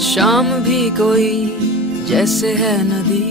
शाम भी कोई जैसे है नदी,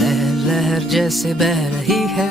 लहर लहर जैसे बह रही है।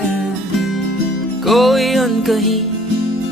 कोई अनकही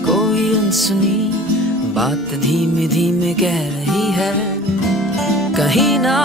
कोई अनसुनी बात धीमे धीमे कह रही है। कहीं ना,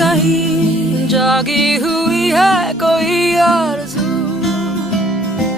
कहीं जागी हुई है कोई आरज़ू।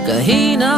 कहीं ना,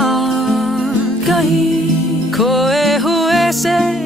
कहीं खोए हुए से